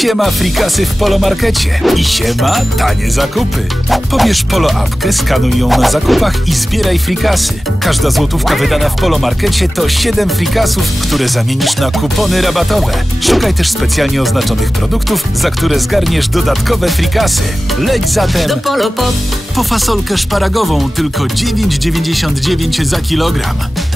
Siema frikasy w Polomarkecie i siema tanie zakupy. Pobierz Polo apkę, skanuj ją na zakupach i zbieraj frikasy. Każda złotówka wydana w Polomarkecie to 7 frikasów, które zamienisz na kupony rabatowe. Szukaj też specjalnie oznaczonych produktów, za które zgarniesz dodatkowe frikasy. Leć zatem Do Polo Pop. po fasolkę szparagową tylko 9,99 za kilogram.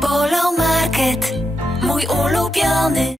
Polo Market, mój ulubiony.